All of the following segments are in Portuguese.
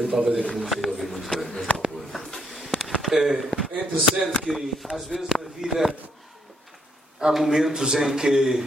Eu talvez é não ouvir muito bem, mas não problema. É, é interessante que às vezes na vida há momentos em que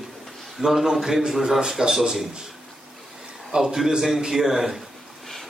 nós não queremos, mas vamos ficar sozinhos. Há alturas em que a,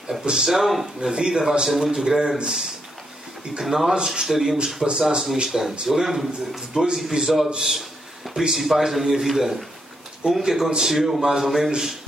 a pressão na vida vai ser muito grande e que nós gostaríamos que passasse no instante. Eu lembro-me de, de dois episódios principais na minha vida. Um que aconteceu mais ou menos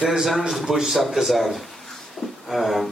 10 anos depois de estar casado. Ah,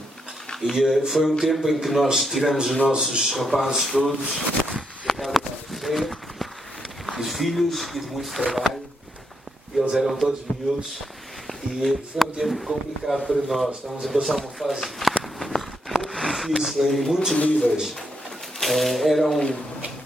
e uh, foi um tempo em que nós tivemos os nossos rapazes todos, a casa filhos e de muito trabalho. Eles eram todos miúdos e foi um tempo complicado para nós. Estávamos a passar uma fase muito difícil em muitos níveis. Uh, eram,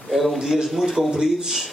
eram dias muito compridos.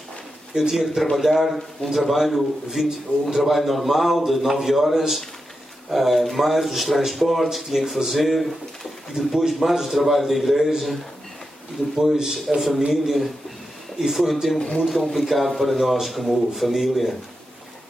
Eu tinha que trabalhar um trabalho, 20, um trabalho normal de 9 horas uh, mais os transportes que tinha que fazer, e depois mais o trabalho da igreja, e depois a família. E foi um tempo muito complicado para nós, como família.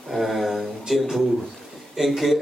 Uh, um tempo em que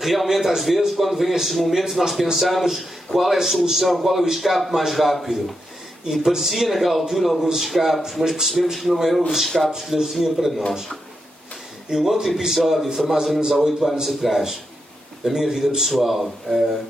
realmente, às vezes, quando vem esses momentos, nós pensamos qual é a solução, qual é o escape mais rápido. E parecia naquela altura alguns escapes, mas percebemos que não eram os escapes que Deus tinha para nós. E um outro episódio foi mais ou menos há oito anos atrás da minha vida pessoal. Uh,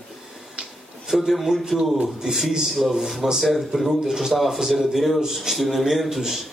foi um tempo muito difícil, houve uma série de perguntas que eu estava a fazer a Deus, questionamentos.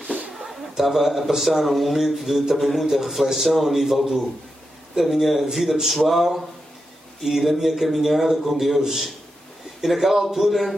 Estava a passar um momento de também muita reflexão a nível do, da minha vida pessoal e da minha caminhada com Deus. E naquela altura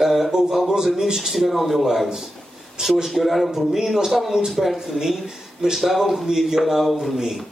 uh, houve alguns amigos que estiveram ao meu lado. Pessoas que oraram por mim, não estavam muito perto de mim, mas estavam comigo e oravam por mim.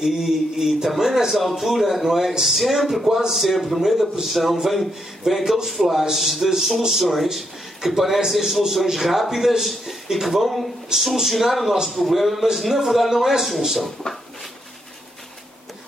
E, e, também nessa altura, não é? Sempre, quase sempre, no meio da pressão, vem, vem aqueles flashes de soluções que parecem soluções rápidas e que vão solucionar o nosso problema, mas na verdade não é solução.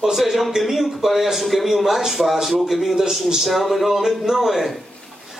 Ou seja, é um caminho que parece o caminho mais fácil, o caminho da solução, mas normalmente não é.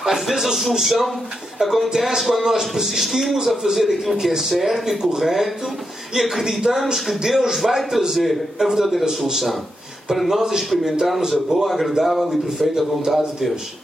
Às vezes a solução acontece quando nós persistimos a fazer aquilo que é certo e correto e acreditamos que Deus vai trazer a verdadeira solução para nós experimentarmos a boa, agradável e perfeita vontade de Deus.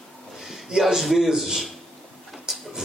E às vezes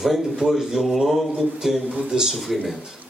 vem depois de um longo tempo de sofrimento.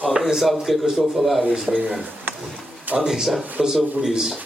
Alguém sabe do que é que eu estou a falar esta manhã? Alguém sabe que passou por isso?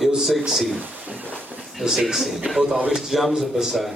Eu sei que sim. Eu sei que sim. Ou talvez estejamos a passar.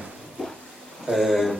Uh,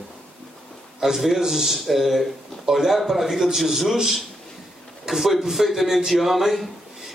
às vezes, uh, olhar para a vida de Jesus, que foi perfeitamente homem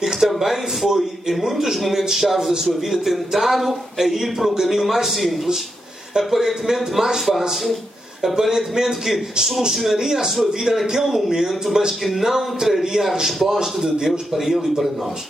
e que também foi, em muitos momentos chaves da sua vida, tentado a ir por um caminho mais simples, aparentemente mais fácil, aparentemente que solucionaria a sua vida naquele momento, mas que não traria a resposta de Deus para ele e para nós.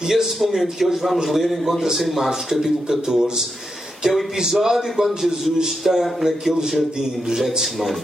E esse momento que hoje vamos ler encontra-se em Marcos, capítulo 14, que é o episódio quando Jesus está naquele jardim do Getsemane.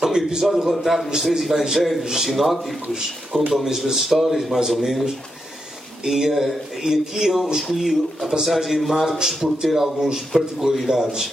É um episódio relatado nos três evangelhos sinóticos, contam as mesmas histórias, mais ou menos. E, uh, e aqui eu escolhi a passagem em Marcos por ter algumas particularidades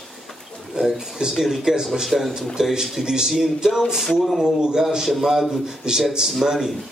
uh, que enriquece bastante o texto. E diz: E então foram a um lugar chamado Getsemane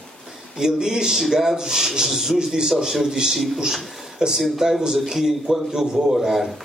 e ali chegados, Jesus disse aos seus discípulos: Assentai-vos aqui enquanto eu vou orar.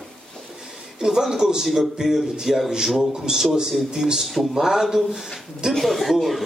E levando consigo a Pedro, Tiago e João, começou a sentir-se tomado de pavor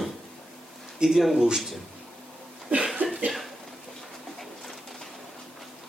e de angústia.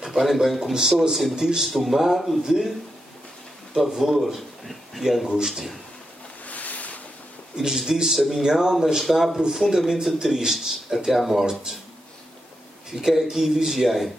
Reparem bem, começou a sentir-se tomado de pavor e angústia e lhes disse: A minha alma está profundamente triste até à morte. Fiquei aqui e vigiei.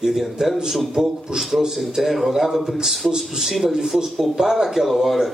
E adiantando-se um pouco, prostrou-se em terra, orava para que, se fosse possível, lhe fosse poupada aquela hora.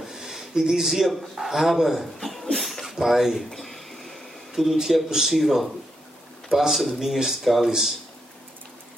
E dizia: Aba, Pai, tudo te é possível, passa de mim este cálice.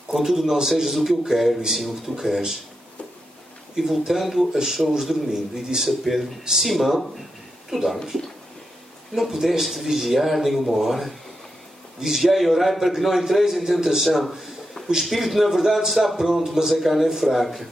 Contudo, não sejas o que eu quero, e sim o que tu queres. E voltando, achou-os dormindo e disse a Pedro: Simão, Tu dormes? Não pudeste vigiar nenhuma hora? Vigiai e orai para que não entreis em tentação. O espírito, na verdade, está pronto, mas a carne é fraca.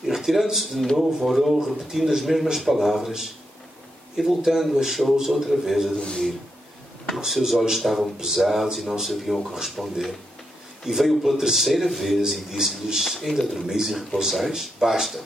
E retirando-se de novo, orou, repetindo as mesmas palavras. E voltando, achou-os outra vez a dormir, porque seus olhos estavam pesados e não sabiam o que responder. E veio pela terceira vez e disse-lhes: Ainda dormis e repousais? Basta.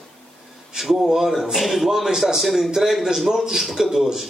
Chegou a hora, o filho do homem está sendo entregue nas mãos dos pecadores.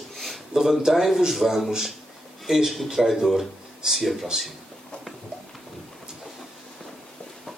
Levantai-vos, vamos, eis que o traidor se aproxima.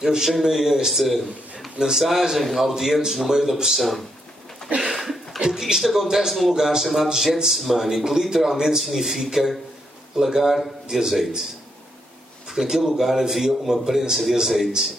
Eu chamei esta mensagem audientes no meio da pressão. Porque isto acontece num lugar chamado Getsemane, que literalmente significa lagar de azeite. Porque naquele lugar havia uma prensa de azeite,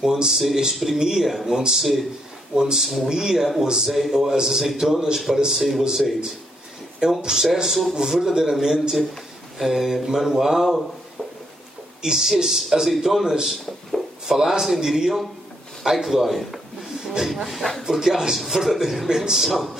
onde se exprimia, onde se, onde se moía azeite, as azeitonas para sair o azeite. É um processo verdadeiramente eh, manual. E se as azeitonas falassem, diriam: ai que dói. Porque elas verdadeiramente são,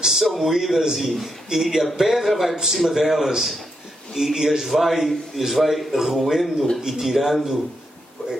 são moídas e, e a pedra vai por cima delas e, e as, vai, as vai roendo e tirando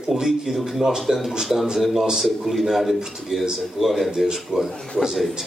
o líquido que nós tanto gostamos na nossa culinária portuguesa. Glória a Deus pelo, azeite.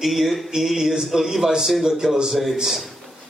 E, e ali vai sendo aquele azeite.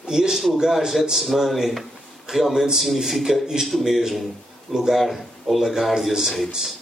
E este lugar, Getsemane, realmente significa isto mesmo: lugar ou lagar de azeite.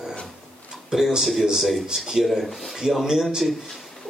Ah, prensa de azeite, que era realmente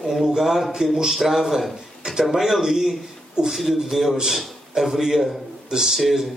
um lugar que mostrava que também ali o Filho de Deus haveria de ser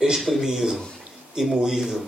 exprimido e moído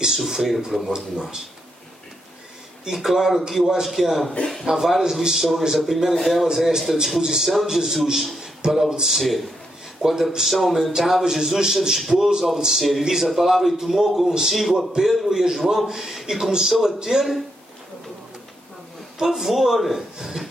e sofrer por amor de nós. E claro que eu acho que há, há várias lições. A primeira delas é esta disposição de Jesus para obedecer. Quando a pressão aumentava, Jesus se dispôs a obedecer. E diz a palavra: e tomou consigo a Pedro e a João e começou a ter pavor.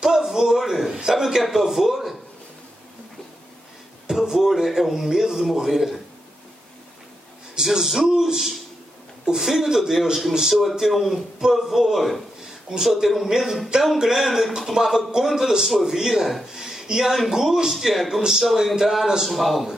Pavor. Sabe o que é pavor? Pavor é o medo de morrer. Jesus, o Filho de Deus, começou a ter um pavor, começou a ter um medo tão grande que tomava conta da sua vida e a angústia começou a entrar na sua alma.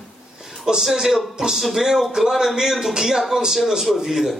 Ou seja, ele percebeu claramente o que ia acontecer na sua vida.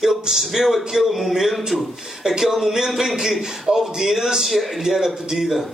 Ele percebeu aquele momento, aquele momento em que a obediência lhe era pedida.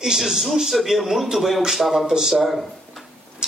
E Jesus sabia muito bem o que estava a passar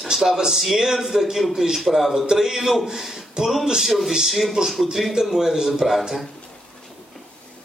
estava ciente daquilo que lhe esperava, traído por um dos seus discípulos por 30 moedas de prata,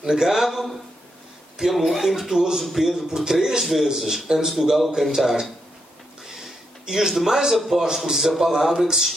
negado pelo impetuoso Pedro por três vezes antes do galo cantar. E os demais apóstolos, diz a palavra, que se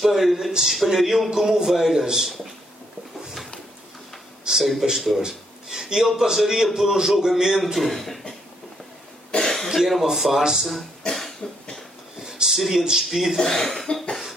espalhariam como ovelhas sem pastor. E ele passaria por um julgamento que era uma farsa, seria despido,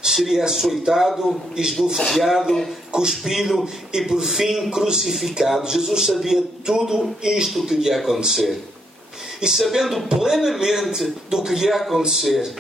seria açoitado, esbofeteado, cuspido e por fim crucificado. Jesus sabia tudo isto que lhe ia acontecer. E sabendo plenamente do que lhe ia acontecer,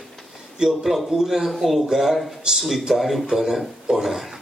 ele procura um lugar solitário para orar.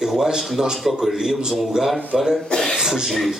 Eu acho que nós procuraríamos um lugar para fugir.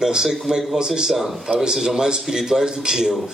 Não sei como é que vocês são, talvez sejam mais espirituais do que eu,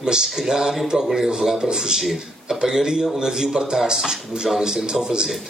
mas se calhar eu procurei lugar para fugir. Apanharia um navio para Tarsis, como Jonas tentam fazer.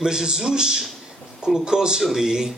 Mas Jesus colocou-se ali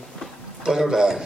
para orar,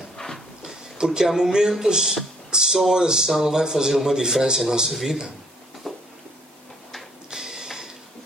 porque há momentos que só a oração vai fazer uma diferença em nossa vida.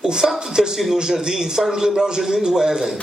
O facto de ter sido num jardim faz-nos lembrar o jardim do Éden,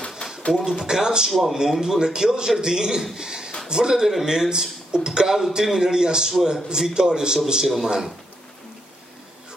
onde o pecado chegou ao mundo, naquele jardim verdadeiramente o pecado terminaria a sua vitória sobre o ser humano.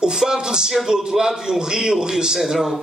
O facto de ser do outro lado de um rio, o rio Cedrão,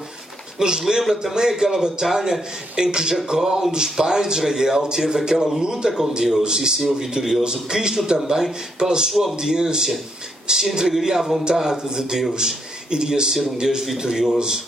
nos lembra também aquela batalha em que Jacó, um dos pais de Israel, teve aquela luta com Deus e saiu vitorioso. Cristo também, pela sua obediência, se entregaria à vontade de Deus, iria ser um Deus vitorioso.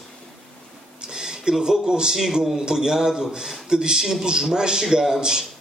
E levou consigo um punhado de discípulos mais chegados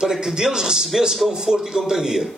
para que deles recebesse conforto e companhia.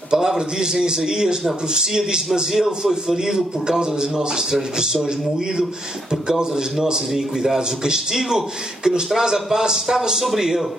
A palavra diz em Isaías, na profecia, diz: Mas ele foi ferido por causa das nossas transgressões, moído por causa das nossas iniquidades. O castigo que nos traz a paz estava sobre ele,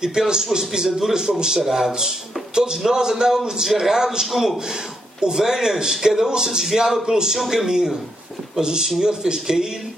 e pelas suas pisaduras fomos sarados. Todos nós andávamos desgarrados como ovelhas, cada um se desviava pelo seu caminho, mas o Senhor fez cair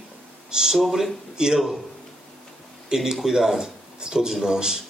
sobre ele iniquidade de todos nós,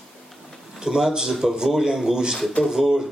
tomados de pavor e angústia, pavor,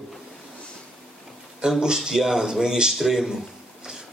angustiado em extremo.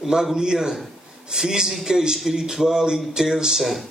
Uma agonia física e espiritual intensa,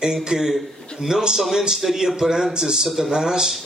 em que não somente estaria perante Satanás,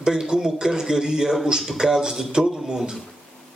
bem como carregaria os pecados de todo o mundo.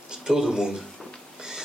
De todo o mundo.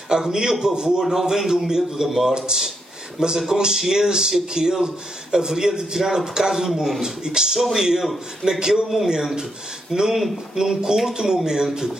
A agonia e o pavor não vêm do medo da morte, mas a consciência que ele haveria de tirar o pecado do mundo e que sobre ele, naquele momento, num, num curto momento,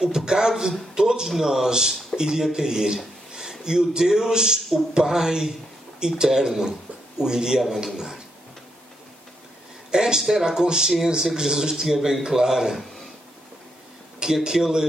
o pecado de todos nós iria cair. E o Deus, o Pai eterno, o iria abandonar. Esta era a consciência que Jesus tinha bem clara. Que aquela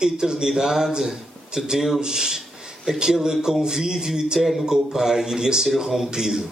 eternidade de Deus, aquele convívio eterno com o Pai, iria ser rompido.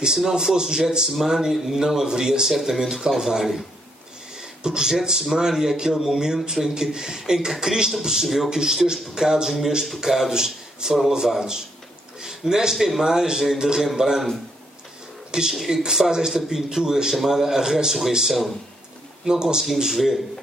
E se não fosse o Getsemane, não haveria certamente o Calvário. Porque o Getsemane é aquele momento em que, em que Cristo percebeu que os teus pecados e meus pecados foram lavados. Nesta imagem de Rembrandt, que, que faz esta pintura chamada A Ressurreição, não conseguimos ver.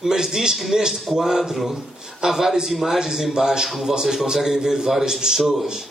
Mas diz que neste quadro há várias imagens embaixo, como vocês conseguem ver várias pessoas.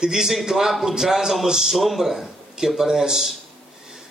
E dizem que lá por trás há uma sombra que aparece.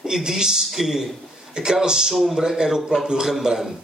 E diz que aquela sombra era o próprio Rembrandt,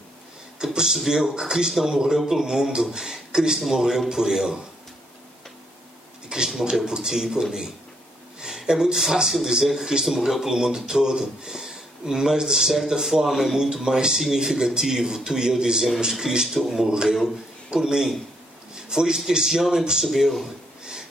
que percebeu que Cristo não morreu pelo mundo, Cristo morreu por ele. E Cristo morreu por ti e por mim. É muito fácil dizer que Cristo morreu pelo mundo todo, mas de certa forma é muito mais significativo tu e eu dizermos Cristo morreu por mim. Foi isto que este homem percebeu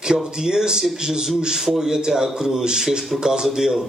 que a obediência que Jesus foi até à cruz fez por causa dele,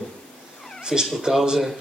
fez por causa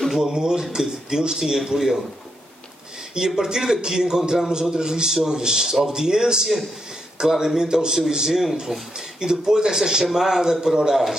do amor que Deus tinha por ele. E a partir daqui encontramos outras lições. A obediência, claramente, é o seu exemplo. E depois esta chamada para orar.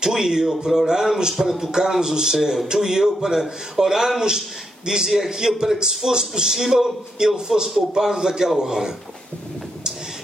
Tu e eu, para orarmos, para tocarmos o céu. Tu e eu, para orarmos, dizia aquilo, para que se fosse possível, ele fosse poupado daquela hora.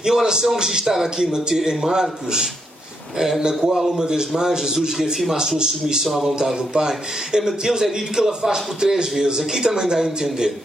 E a oração registrada aqui em Marcos, eh, na qual, uma vez mais, Jesus reafirma a sua submissão à vontade do Pai. Em Mateus é dito que ela faz por três vezes. Aqui também dá a entender.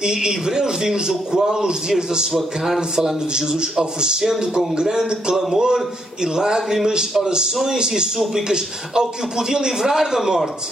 E Hebreus diz-nos o qual, nos dias da sua carne, falando de Jesus, oferecendo com grande clamor e lágrimas, orações e súplicas ao que o podia livrar da morte,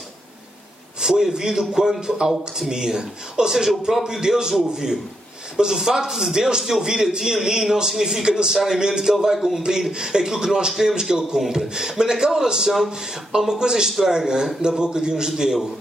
foi havido quanto ao que temia. Ou seja, o próprio Deus o ouviu. Mas o facto de Deus te ouvir a ti e a mim não significa necessariamente que Ele vai cumprir aquilo que nós queremos que Ele cumpra. Mas naquela oração há uma coisa estranha na boca de um judeu.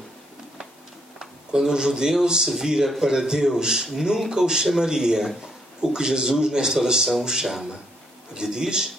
Quando um judeu se vira para Deus, nunca o chamaria o que Jesus nesta oração o chama. Lhe diz?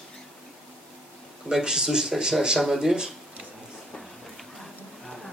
Como é que Jesus chama a Deus?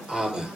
Abba,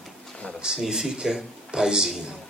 que significa paizinho.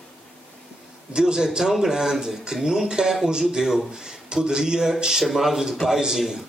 Deus é tão grande que nunca um judeu poderia chamá-lo de paizinho.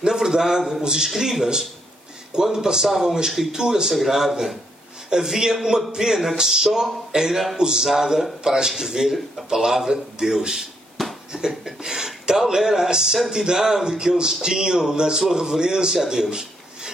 Na verdade, os escribas, quando passavam a escritura sagrada, havia uma pena que só era usada para escrever a palavra Deus. Tal era a santidade que eles tinham na sua reverência a Deus.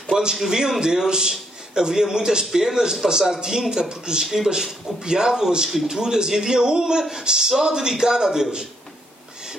Quando escreviam Deus, havia muitas penas de passar tinta, porque os escribas copiavam as escrituras e havia uma só dedicada a Deus.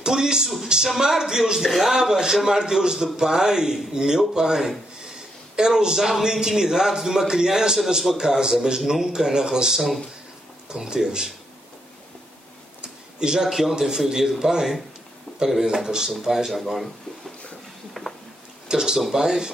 Por isso, chamar Deus de Abba, chamar Deus de Pai, meu Pai, era usado na intimidade de uma criança na sua casa, mas nunca na relação com Deus. E já que ontem foi o dia do Pai, parabéns àqueles que são pais, agora. Aqueles que são pais,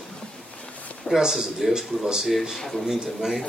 Graças a Deus por vocês, por mim também.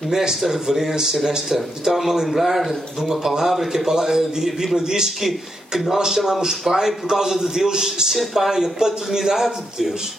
Nesta reverência, nesta. Estava-me a lembrar de uma palavra que a, palavra, a Bíblia diz que, que nós chamamos Pai por causa de Deus ser Pai, a paternidade de Deus.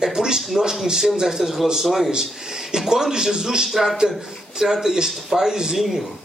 É por isso que nós conhecemos estas relações. E quando Jesus trata, trata este paizinho,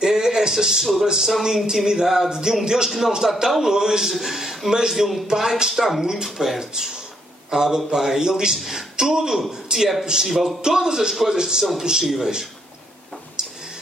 é essa celebração de intimidade de um Deus que não está tão longe, mas de um Pai que está muito perto. Abba Pai. Ele diz: Tudo te é possível, todas as coisas te são possíveis.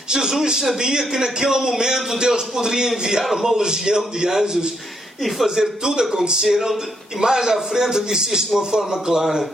Jesus sabia que naquele momento Deus poderia enviar uma legião de anjos e fazer tudo acontecer. E mais à frente disse isto de uma forma clara.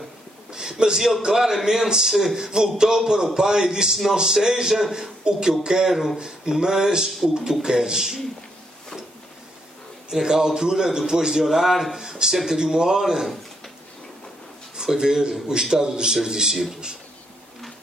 Mas ele claramente voltou para o pai e disse: Não seja o que eu quero, mas o que tu queres. E naquela altura, depois de orar cerca de uma hora, foi ver o estado dos seus discípulos.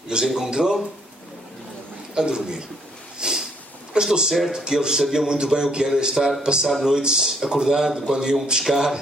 E os encontrou a dormir. Mas estou certo que eles sabiam muito bem o que era estar, passar noites acordado quando iam pescar.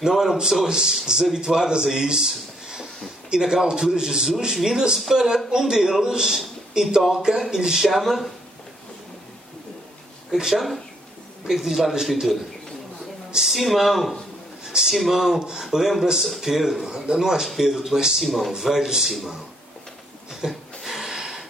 Não eram pessoas desabituadas a isso. E naquela altura Jesus vira-se para um deles e toca e lhe chama. O que é que chama? O que é que diz lá na Escritura? Simão. Simão, lembra-se, Pedro, não és Pedro, tu és Simão, velho Simão.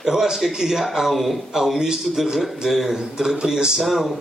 Eu acho que aqui há um, há um misto de, de, de repreensão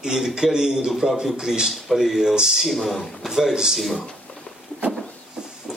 e de carinho do próprio Cristo para ele, Simão, velho Simão.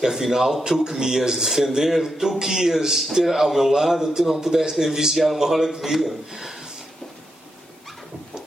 Afinal, tu que me ias defender, tu que ias ter ao meu lado, tu não pudeste nem viciar uma hora comigo.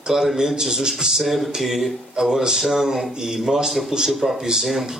Claramente, Jesus percebe que a oração e mostra pelo seu próprio exemplo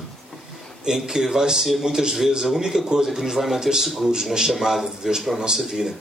em que vai ser muitas vezes a única coisa que nos vai manter seguros na chamada de Deus para a nossa vida.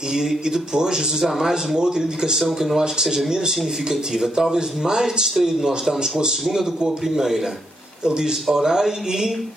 E, e, depois Jesus dá mais uma outra indicação que eu não acho que seja menos significativa. Talvez mais distraído nós estamos com a segunda do que com a primeira. Ele diz: orai e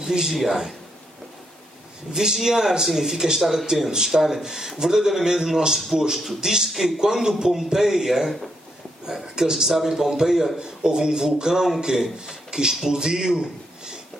vigiai. Vigiar significa estar atento, estar verdadeiramente no nosso posto. Diz que quando Pompeia, aqueles que sabem Pompeia, houve um vulcão que, que explodiu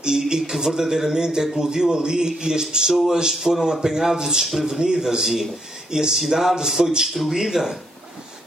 e, e, que verdadeiramente eclodiu ali e as pessoas foram apanhadas desprevenidas e, e a cidade foi destruída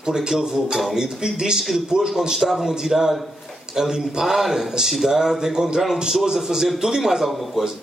por aquele vulcão. E diz que depois, quando estavam a tirar, a limpar a cidade, encontraram pessoas a fazer tudo e mais alguma coisa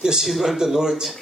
ter sido durante a noite.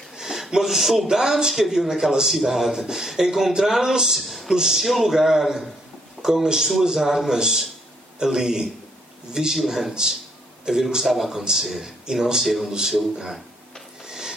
Mas os soldados que haviam naquela cidade encontraram-se no seu lugar com as suas armas ali, vigilantes, a ver o que estava a acontecer e não saíram do seu lugar.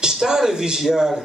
Estar a vigiar,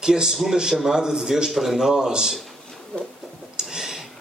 que é a segunda chamada de Deus para nós,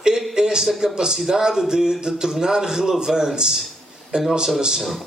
é esta capacidade de, de tornar relevante a nossa oração.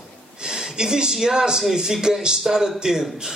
E vigiar significa estar atento.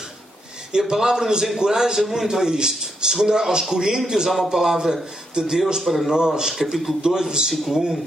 E a palavra nos encoraja muito a isto. Segundo aos Coríntios, há uma palavra de Deus para nós, capítulo 2, versículo 1,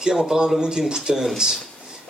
que é uma palavra muito importante,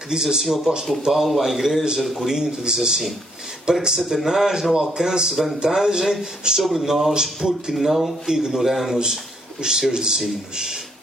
que diz assim o apóstolo Paulo à igreja de Corinto, diz assim: para que Satanás não alcance vantagem sobre nós, porque não ignoramos os seus desígnios.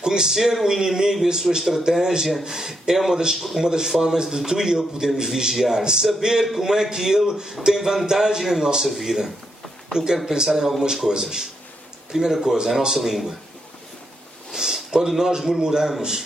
Conhecer o inimigo e a sua estratégia é uma das, uma das formas de tu e eu podermos vigiar. Saber como é que ele tem vantagem na nossa vida. Eu quero pensar em algumas coisas. Primeira coisa, a nossa língua. Quando nós murmuramos,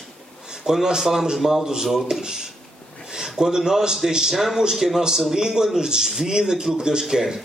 quando nós falamos mal dos outros, quando nós deixamos que a nossa língua nos desvie daquilo que Deus quer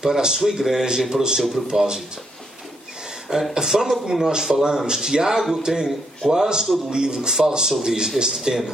para a sua igreja e para o seu propósito. A forma como nós falamos, Tiago tem quase todo o livro que fala sobre este tema.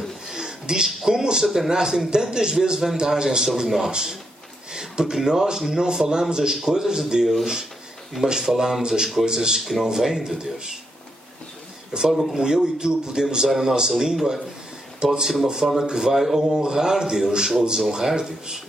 Diz como Satanás tem tantas vezes vantagem sobre nós. Porque nós não falamos as coisas de Deus, mas falamos as coisas que não vêm de Deus. A forma como eu e tu podemos usar a nossa língua pode ser uma forma que vai ou honrar Deus ou desonrar Deus.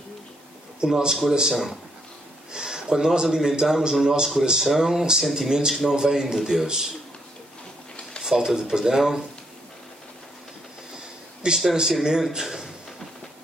O nosso coração quando nós alimentamos no nosso coração sentimentos que não vêm de Deus. Falta de perdão, distanciamento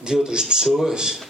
de outras pessoas.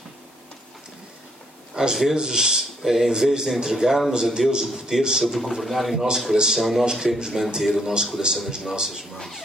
Às vezes, eh, em vez de entregarmos a Deus o poder sobre governar em nosso coração, nós queremos manter o nosso coração nas nossas mãos.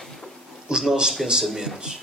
Os nossos pensamentos.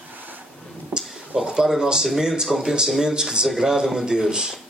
Ocupar a nossa mente com pensamentos que desagradam a Deus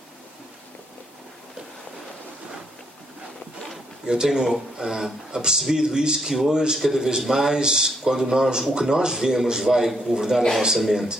eu tenho ah, apercebido isso que hoje cada vez mais quando nós o que nós vemos vai governar a nossa mente.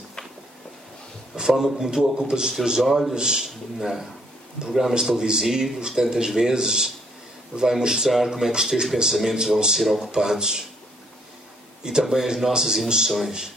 A forma como tu ocupas os teus olhos na programas televisivos tantas vezes vai mostrar como é que os teus pensamentos vão ser ocupados e também as nossas emoções.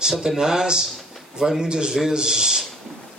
Satanás vai muitas vezes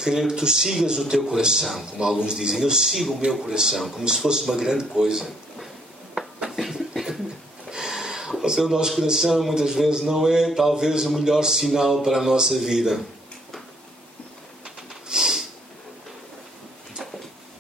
Querer que tu sigas o teu coração, como alguns dizem, eu sigo o meu coração, como se fosse uma grande coisa. Ou seja, o nosso coração muitas vezes não é talvez o melhor sinal para a nossa vida.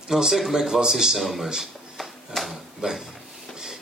Não sei como é que vocês são, mas ah, bem,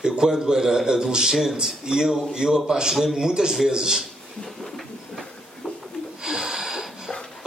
eu quando era adolescente e eu, eu apaixonei-me muitas vezes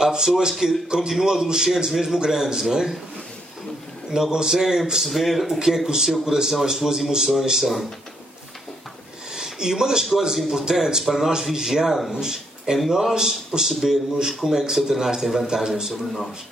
Há pessoas que continuam adolescentes, mesmo grandes, não é? Não conseguem perceber o que é que o seu coração, as suas emoções são. E uma das coisas importantes para nós vigiarmos é nós percebermos como é que Satanás tem vantagem sobre nós.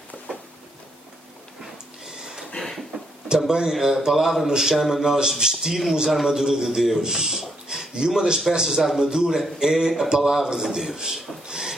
Também a palavra nos chama a nós vestirmos a armadura de Deus. E uma das peças da armadura é a palavra de Deus.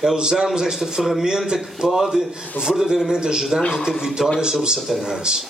É usarmos esta ferramenta que pode verdadeiramente ajudar-nos a ter vitória sobre Satanás.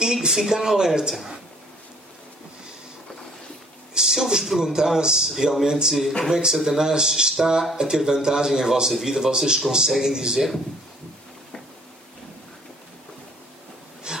E ficar alerta se eu vos perguntasse realmente como é que Satanás está a ter vantagem em vossa vida, vocês conseguem dizer?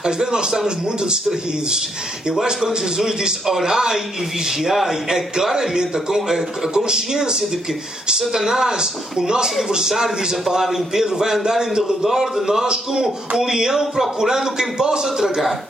Às vezes nós estamos muito distraídos. Eu acho que quando Jesus disse orai e vigiai, é claramente a consciência de que Satanás, o nosso adversário, diz a palavra em Pedro, vai andar em redor de nós como um leão procurando quem possa tragar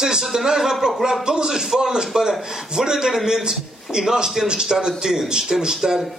seja, Satanás vai procurar todas as formas para verdadeiramente. E nós temos que estar atentos, temos que estar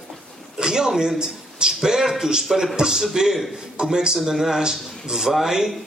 realmente despertos para perceber como é que Satanás vai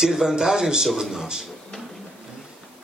ter vantagens sobre nós.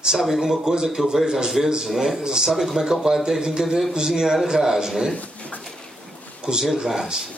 Sabem uma coisa que eu vejo às vezes, não é? Sabem como é que é qual a técnica de cozinhar ras, não é? Cozer ras.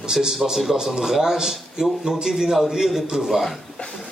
Não sei se vocês gostam de ras, eu não tive a alegria de provar.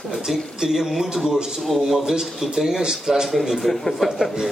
Eu teria muito gosto. Uma vez que tu tenhas, traz para mim para eu provar também.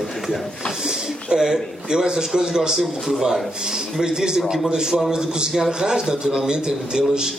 É, eu essas coisas gosto sempre de provar. Mas dizem que uma das formas de cozinhar ras, naturalmente, é metê-las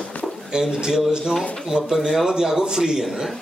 é metê-las numa panela de água fria, não é?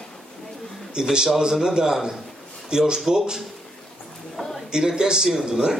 E deixá-las a nadar. E aos poucos ir aquecendo, não é?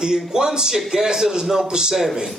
E enquanto se aquece, eles não percebem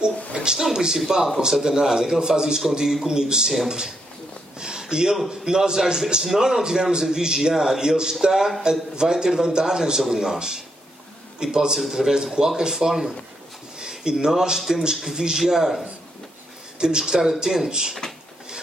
o, a questão principal com Satanás é que ele faz isso contigo e comigo sempre. E ele, nós, às vezes, se nós não estivermos a vigiar, ele está a, vai ter vantagem sobre nós. E pode ser através de qualquer forma. E nós temos que vigiar. Temos que estar atentos.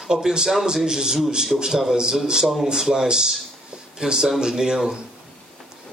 Ao pensarmos em Jesus, que eu gostava só num flash, pensarmos nele,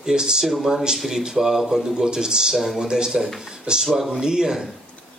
este ser humano espiritual, quando gotas de sangue, onde esta a sua agonia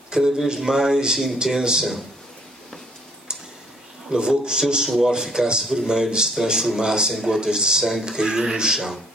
cada vez mais intensa, levou que o seu suor ficasse vermelho e se transformasse em gotas de sangue que caíam no chão.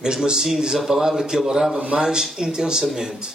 Mesmo assim, diz a palavra que ele orava mais intensamente.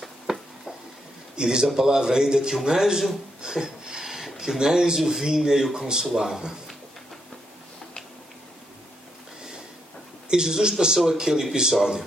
E diz a palavra ainda que um anjo, que um anjo vinha e o consolava. E Jesus passou aquele episódio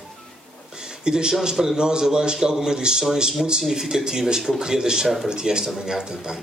e deixamos para nós, eu acho que algumas lições muito significativas que eu queria deixar para ti esta manhã também.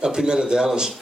A primeira delas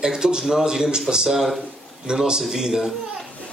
é que todos nós iremos passar na nossa vida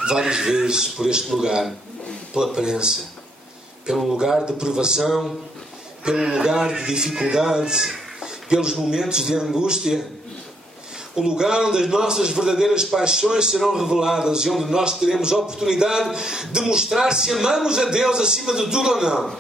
várias vezes por este lugar, pela prensa, pelo lugar de provação, pelo lugar de dificuldade, pelos momentos de angústia o lugar onde as nossas verdadeiras paixões serão reveladas e onde nós teremos a oportunidade de mostrar se amamos a Deus acima de tudo ou não,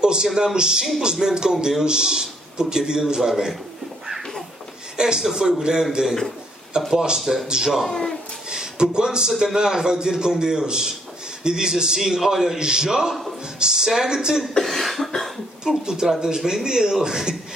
ou se andamos simplesmente com Deus porque a vida nos vai bem. Esta foi o grande aposta de Jó. Porque quando Satanás vai ter com Deus e diz assim: Olha, Jó, segue-te porque tu tratas bem dele.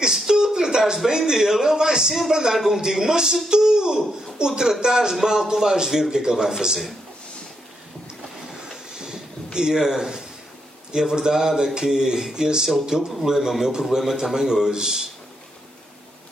E se tu tratares bem dele, ele vai sempre andar contigo. Mas se tu o tratares mal, tu vais ver o que é que ele vai fazer. E, uh, e a verdade é que esse é o teu problema, o meu problema também hoje.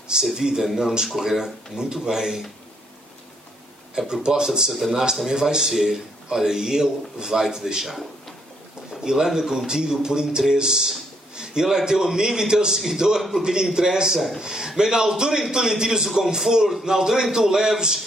Se a vida não nos correr muito bem, a proposta de Satanás também vai ser: olha, ele vai te deixar. Ele anda contigo por interesse ele é teu amigo e teu seguidor porque lhe interessa. Mas na altura em que tu lhe tires o conforto, na altura em que tu o leves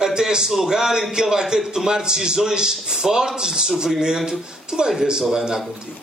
até esse lugar em que ele vai ter que tomar decisões fortes de sofrimento, tu vais ver se ele vai andar contigo.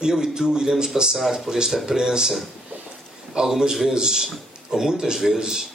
Eu e tu iremos passar por esta prensa algumas vezes, ou muitas vezes.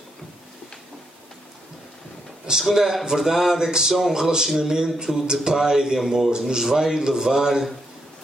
A segunda verdade é que só um relacionamento de pai e de amor nos vai levar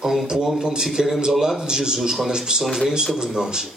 a um ponto onde ficaremos ao lado de Jesus quando as pressões vêm sobre nós.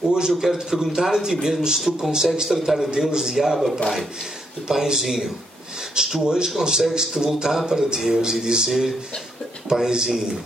Hoje eu quero te perguntar a ti mesmo se tu consegues tratar a Deus de Abba, Pai, de Paizinho. Se tu hoje consegues te voltar para Deus e dizer Paizinho.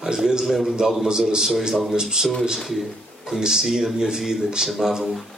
Às vezes lembro-me de algumas orações de algumas pessoas que conheci na minha vida que chamavam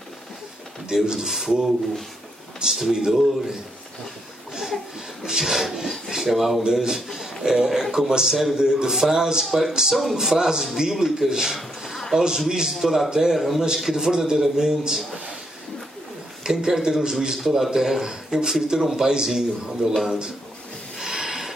Deus do fogo, destruidor. Chamavam Deus é, com uma série de, de frases que são frases bíblicas ao juiz de toda a terra, mas que verdadeiramente quem quer ter um juiz de toda a terra, eu prefiro ter um paizinho ao meu lado.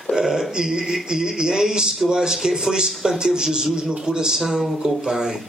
Uh, e, e, e, é isso que eu acho que é, foi isso que manteve Jesus no coração com o Pai.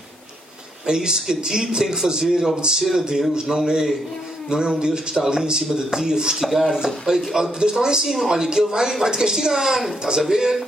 É isso que a ti tem que fazer, obedecer a Deus, não é, não é um Deus que está ali em cima de ti a fustigar-te. Olha, Deus está lá em cima, olha que Ele vai, vai te castigar, estás a ver?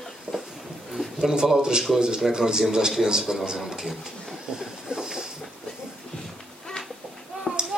Para não falar outras coisas, não é que nós dizíamos às crianças quando elas eram pequenas.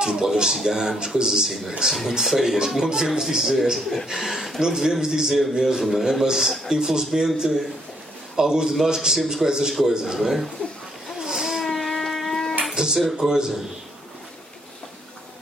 Tipo, olha os ciganos, coisas assim, não é? Que são muito feias, que não devemos dizer. Não devemos dizer mesmo, não é? Mas, infelizmente, alguns de nós crescemos com essas coisas, não é? Terceira coisa,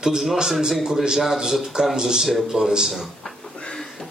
todos nós somos encorajados a tocarmos o céu pela oração,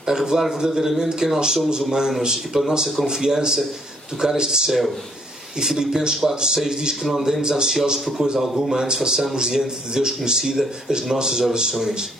a revelar verdadeiramente quem nós somos humanos e pela nossa confiança tocar este céu. E Filipenses 4,6 diz que não andemos ansiosos por coisa alguma, antes façamos diante de Deus conhecida as nossas orações.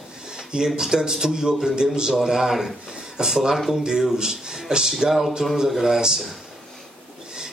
E é importante tu e eu aprendermos a orar, a falar com Deus, a chegar ao trono da graça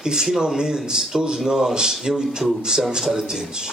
e finalmente, todos nós, eu e tu, precisamos estar atentos.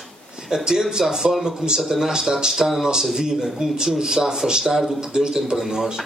Atentos à forma como Satanás está a testar a nossa vida, como nos está a afastar do que Deus tem para nós.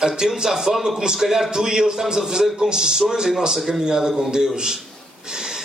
Atentos à forma como, se calhar, tu e eu estamos a fazer concessões em nossa caminhada com Deus.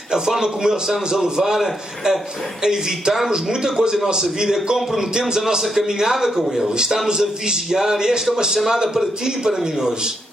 A forma como Ele está-nos a levar a, a, a, evitarmos muita coisa em nossa vida, a comprometermos a nossa caminhada com Ele. Estamos a vigiar, e esta é uma chamada para ti e para mim hoje.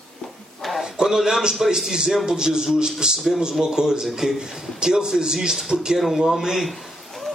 Quando olhamos para este exemplo de Jesus, percebemos uma coisa: que, que ele fez isto porque era um homem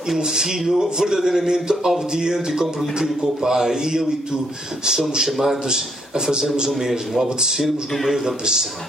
e um filho verdadeiramente obediente e comprometido com o Pai. E eu e tu somos chamados a fazermos o mesmo, a obedecermos no meio da pressão.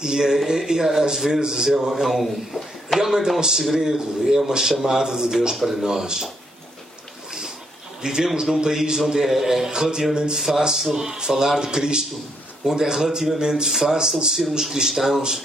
E, é, é, é às vezes é é um, realmente é um segredo, é uma chamada de Deus para nós. Vivemos num país onde é, é relativamente fácil falar de Cristo onde é relativamente fácil sermos cristãos,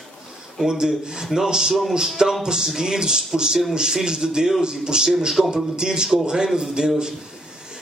onde não somos tão perseguidos por sermos filhos de Deus e por sermos comprometidos com o reino de Deus,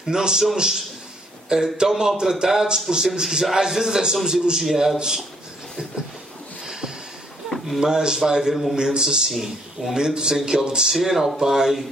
não somos uh, tão maltratados por sermos cristãos, às vezes até somos elogiados. Mas vai haver momentos assim momentos em que obedecer ao Pai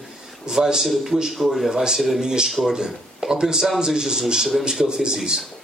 vai ser a tua escolha, vai ser a minha escolha. Ao pensarmos em Jesus, sabemos que Ele fez isso.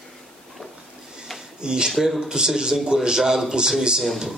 E espero que tu sejas encorajado pelo seu exemplo.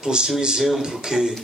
Pelo seu exemplo que,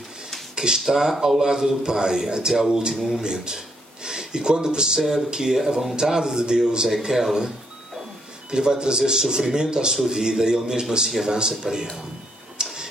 que está ao lado do Pai até ao último momento. E quando percebe que a vontade de Deus é aquela que lhe vai trazer sofrimento à sua vida, ele mesmo assim avança para ela.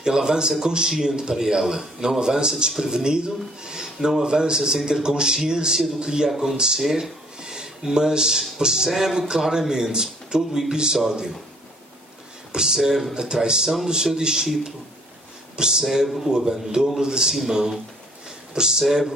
Ele avança consciente para ela, não avança desprevenido, não avança sem ter consciência do que lhe ia acontecer, mas percebe claramente todo o episódio percebe a traição do seu discípulo, percebe o abandono de Simão, percebe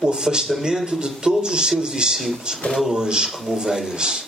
o afastamento de todos os seus discípulos para longe como ovelhas.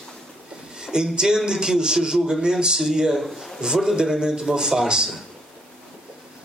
Entende que o seu julgamento seria verdadeiramente uma farsa.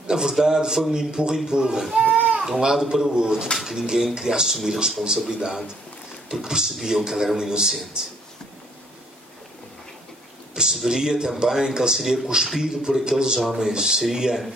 Na verdade, foi um empurra-empurra, de um lado para o outro, porque ninguém queria assumir a responsabilidade, porque percebiam que ele era um inocente perceberia também que ele seria cuspido por aqueles homens, seria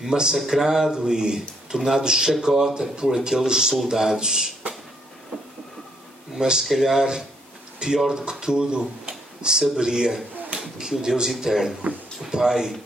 massacrado e tornado chacota por aqueles soldados. Mas se calhar, pior do que tudo, saberia que o Deus eterno, o Pai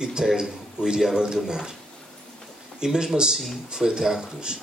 eterno, o iria abandonar. E mesmo assim foi até à cruz.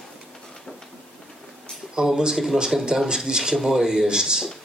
Há uma música que nós cantamos que diz que amor é este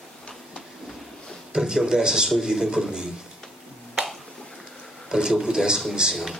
para que Ele desse a sua vida por mim, para que eu pudesse conhecê-lo.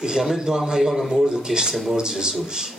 E realmente não há maior amor do que este amor de Jesus.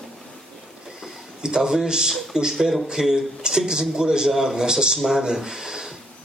E talvez eu espero que fiques encorajado nesta semana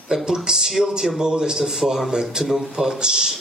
É porque se Ele te amou desta forma, tu não podes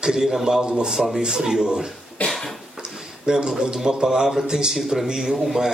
querer amá-lo de uma forma inferior. Lembro-me de uma palavra que tem sido para mim uma,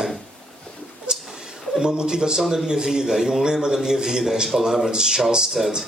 uma motivação da minha vida e um lema da minha vida, as palavras de Charles Studd,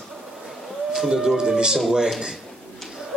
fundador da missão WEC,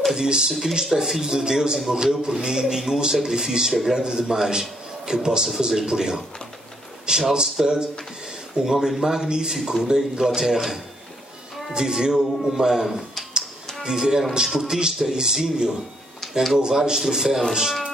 que disse: Se Cristo é Filho de Deus e morreu por mim, nenhum sacrifício é grande demais que eu possa fazer por Ele. Charles Studd, um homem magnífico na Inglaterra, viveu uma. Era um desportista exímio, ganhou vários troféus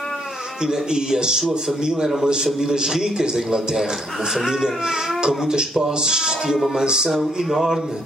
e, a sua família era uma das famílias ricas da Inglaterra, uma família com muitas posses, tinha uma mansão enorme.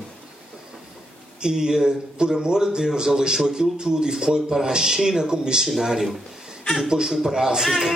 E uh, por amor a Deus, ele deixou aquilo tudo e foi para a China como missionário. E depois foi para a África.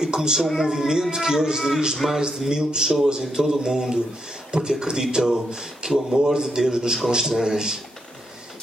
E começou um movimento que hoje dirige mais de mil pessoas em todo o mundo, porque acreditou que o amor de Deus nos constrange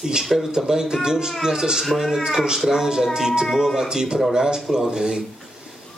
e espero também que Deus, nesta semana, te constranja a ti, te mova a ti para orares por alguém,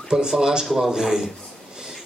para falares com alguém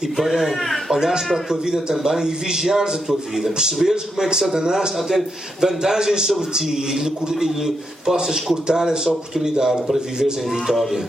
e para olhares para a tua vida também e vigiares a tua vida, perceberes como é que Satanás está a ter vantagens sobre ti e lhe, e lhe possas cortar essa oportunidade para viveres em vitória.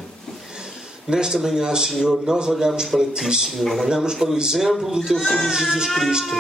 Nesta manhã, Senhor, nós olhamos para Ti, Senhor, olhamos para o exemplo do Teu Filho Jesus Cristo,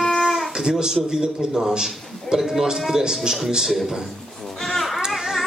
que deu a sua vida por nós, para que nós te pudéssemos conhecer, Pai.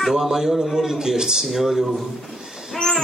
Não há maior amor do que este, Senhor. Eu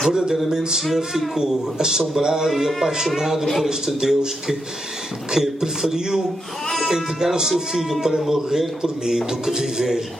verdadeiramente, Senhor, fico assombrado e apaixonado por este Deus que, que preferiu entregar o seu filho para morrer por mim do que viver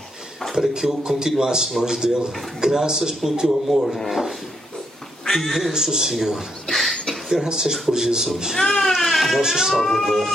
para que eu continuasse longe dele. Graças pelo teu amor imenso, Senhor. Graças por Jesus, nosso Salvador,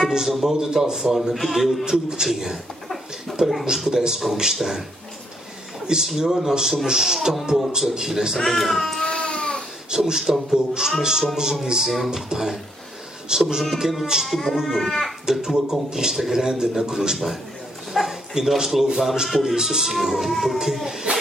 que nos amou de tal forma que deu tudo o que tinha para que nos pudesse conquistar. E Senhor, nós somos tão poucos aqui nesta manhã. Somos tão poucos, mas somos um exemplo, Pai. Somos um pequeno testemunho da tua conquista grande na cruz, Pai. E nós te louvamos por isso, Senhor, porque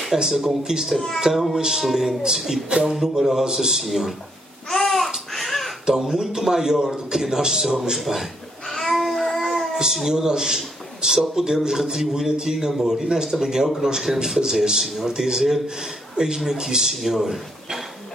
essa conquista é tão excelente e tão numerosa, Senhor. Tão muito maior do que nós somos, Pai. E, Senhor, nós só podemos retribuir a Ti em amor. E nesta manhã é o que nós queremos fazer, Senhor. Dizer: Eis-me aqui, Senhor.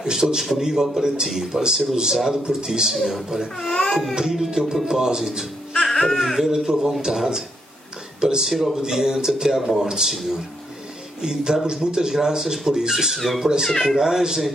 Eu estou disponível para Ti, para ser usado por Ti, Senhor, para cumprir o Teu propósito, para viver a Tua vontade, para ser obediente até à morte, Senhor. E damos muitas graças por isso, Senhor, por essa coragem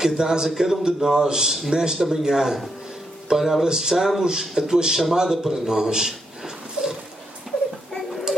que dás a cada um de nós nesta manhã para abraçarmos a tua chamada para nós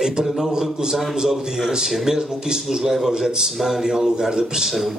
e para não recusarmos a obediência, mesmo que isso nos leve ao Getsemane e ao lugar da pressão,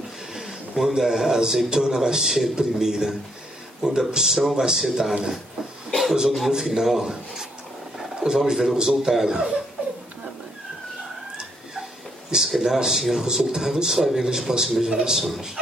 onde a azeitona vai ser primida, onde a pressão vai ser dada, mas onde no final nós vamos ver o resultado. E se calhar, Senhor, o resultado só vai ver nas próximas gerações.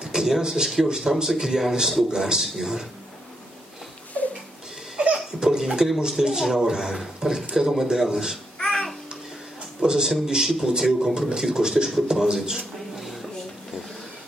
De crianças que hoje estamos a criar neste lugar, Senhor e por quem queremos desde já orar, para que cada uma delas possa ser um discípulo teu comprometido com os teus propósitos.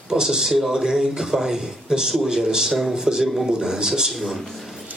Possa ser alguém que vai, na sua geração, fazer uma mudança, Senhor,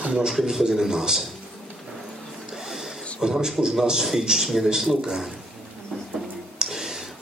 como nós queremos fazer na nossa. Oramos pelos nossos filhos, Senhor, neste lugar.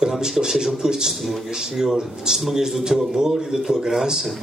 Oramos que eles sejam tuas testemunhas, Senhor, testemunhas do teu amor e da tua graça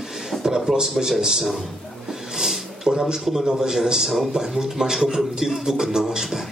para a próxima geração. Oramos por uma nova geração, Pai, muito mais comprometida do que nós, Pai.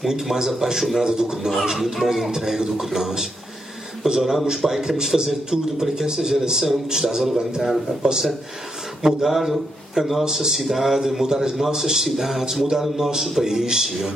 Muito mais apaixonada do que nós, muito mais entregue do que nós. Nós oramos, Pai, queremos fazer tudo para que essa geração que tu estás a levantar possa mudar a nossa cidade, mudar as nossas cidades, mudar o nosso país, Senhor,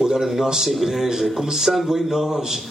mudar a nossa igreja, começando em nós,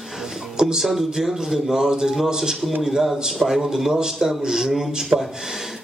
começando dentro de nós, das nossas comunidades, Pai, onde nós estamos juntos, Pai.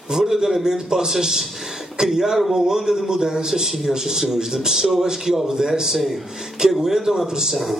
Verdadeiramente possas criar uma onda de mudanças, Senhor Jesus, de pessoas que obedecem, que aguentam a pressão,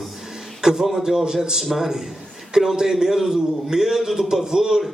que vão até ao Getsemane, que não têm medo do medo, do pavor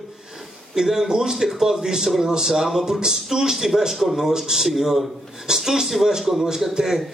e da angústia que pode vir sobre a nossa alma, porque se tu estiveres connosco, Senhor, se tu estiveres connosco, até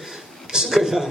se calhar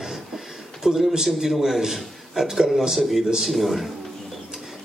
poderemos sentir um anjo a tocar a nossa vida, Senhor.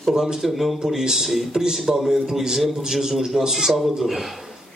Louvamos teu nome por isso e principalmente pelo exemplo de Jesus, nosso Salvador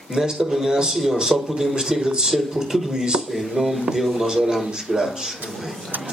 Nesta manhã, Senhor, só podemos te agradecer por tudo isso. Em nome dele nós oramos gratos. Amém.